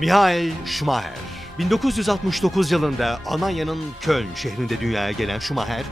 Michael Schumacher 1969 yılında Almanya'nın Köln şehrinde dünyaya gelen Schumacher,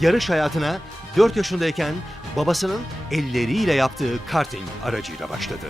yarış hayatına 4 yaşındayken babasının elleriyle yaptığı karting aracıyla başladı.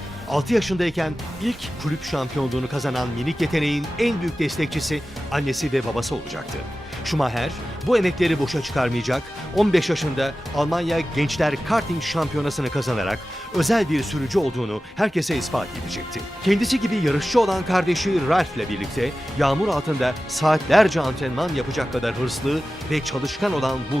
6 yaşındayken ilk kulüp şampiyonluğunu kazanan minik yeteneğin en büyük destekçisi annesi ve babası olacaktı. Schumacher bu emekleri boşa çıkarmayacak, 15 yaşında Almanya Gençler Karting Şampiyonası'nı kazanarak özel bir sürücü olduğunu herkese ispat edecekti. Kendisi gibi yarışçı olan kardeşi Ralph ile birlikte yağmur altında saatlerce antrenman yapacak kadar hırslı ve çalışkan olan bu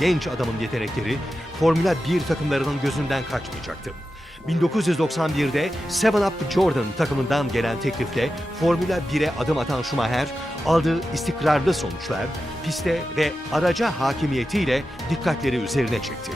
genç adamın yetenekleri Formula 1 takımlarının gözünden kaçmayacaktı. 1991'de Seven Up Jordan takımından gelen teklifle Formula 1'e adım atan Schumacher, aldığı istikrarlı sonuçlar, piste ve araca hakimiyetiyle dikkatleri üzerine çekti.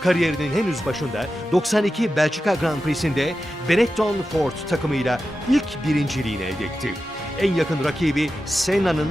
Kariyerinin henüz başında 92 Belçika Grand Prix'sinde Benetton Ford takımıyla ilk birinciliğini elde etti. En yakın rakibi Senna'nın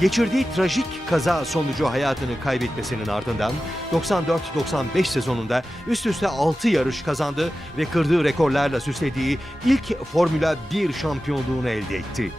Geçirdiği trajik kaza sonucu hayatını kaybetmesinin ardından 94-95 sezonunda üst üste 6 yarış kazandı ve kırdığı rekorlarla süslediği ilk Formula 1 şampiyonluğunu elde etti.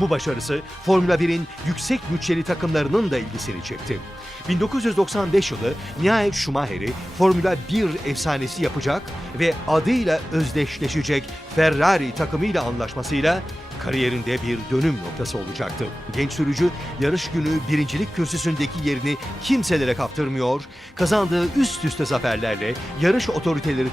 Bu başarısı Formula 1'in yüksek bütçeli takımlarının da ilgisini çekti. 1995 yılı nihayet Schumacher'i Formula 1 efsanesi yapacak ve adıyla özdeşleşecek Ferrari takımıyla anlaşmasıyla kariyerinde bir dönüm noktası olacaktı. Genç sürücü yarış günü birincilik kürsüsündeki yerini kimselere kaptırmıyor, kazandığı üst üste zaferlerle yarış otoriteleri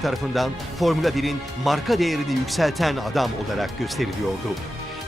tarafından Formula 1'in marka değerini yükselten adam olarak gösteriliyordu.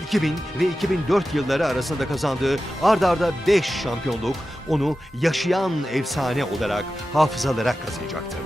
2000 ve 2004 yılları arasında kazandığı ard arda 5 şampiyonluk onu yaşayan efsane olarak hafızalara kazıyacaktı.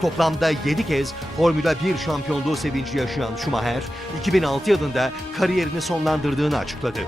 Toplamda 7 kez Formula 1 şampiyonluğu sevinci yaşayan Schumacher, 2006 yılında kariyerini sonlandırdığını açıkladı.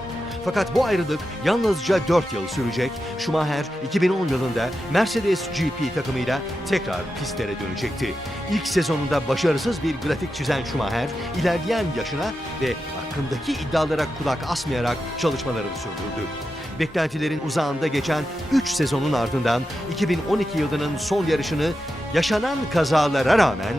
Fakat bu ayrılık yalnızca 4 yıl sürecek. Schumacher 2010 yılında Mercedes GP takımıyla tekrar pistlere dönecekti. İlk sezonunda başarısız bir grafik çizen Schumacher, ilerleyen yaşına ve hakkındaki iddialara kulak asmayarak çalışmalarını sürdürdü. Beklentilerin uzağında geçen 3 sezonun ardından 2012 yılının son yarışını yaşanan kazalara rağmen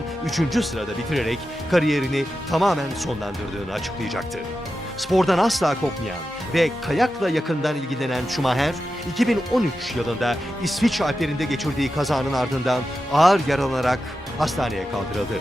3. sırada bitirerek kariyerini tamamen sonlandırdığını açıklayacaktı. Spordan asla kopmayan ve kayakla yakından ilgilenen Schumacher, 2013 yılında İsviçre Alplerinde geçirdiği kazanın ardından ağır yaralanarak hastaneye kaldırıldı.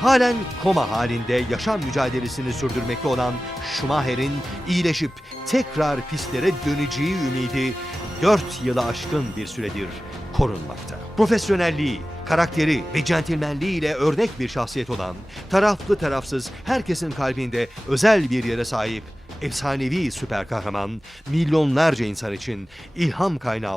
Halen koma halinde yaşam mücadelesini sürdürmekte olan Schumacher'in iyileşip tekrar pistlere döneceği ümidi 4 yılı aşkın bir süredir korunmakta. Profesyonelliği, karakteri ve centilmenliği ile örnek bir şahsiyet olan, taraflı tarafsız herkesin kalbinde özel bir yere sahip efsanevi süper kahraman milyonlarca insan için ilham kaynağı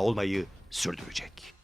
olmayı sürdürecek.